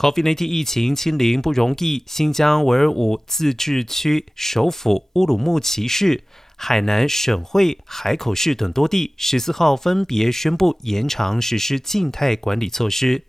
COVID-19 疫情清零不容易，新疆维吾尔自治区首府乌鲁木齐市、海南省会海口市等多地十四号分别宣布延长实施静态管理措施。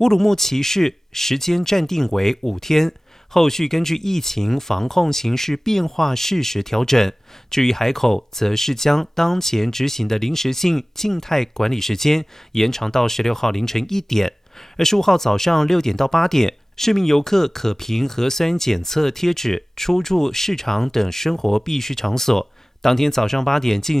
乌鲁木齐市时间暂定为五天，后续根据疫情防控形势变化适时调整。至于海口，则是将当前执行的临时性静态管理时间延长到十六号凌晨一点。二十五号早上六点到八点，市民游客可凭核酸检测贴纸出入市场等生活必需场所。当天早上八点进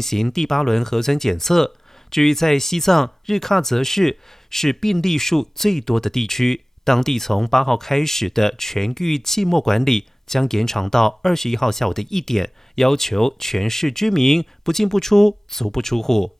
行第八轮核酸检测。至于在西藏日喀则市，是病例数最多的地区，当地从八号开始的全域寂寞管理将延长到二十一号下午的一点，要求全市居民不进不出，足不出户。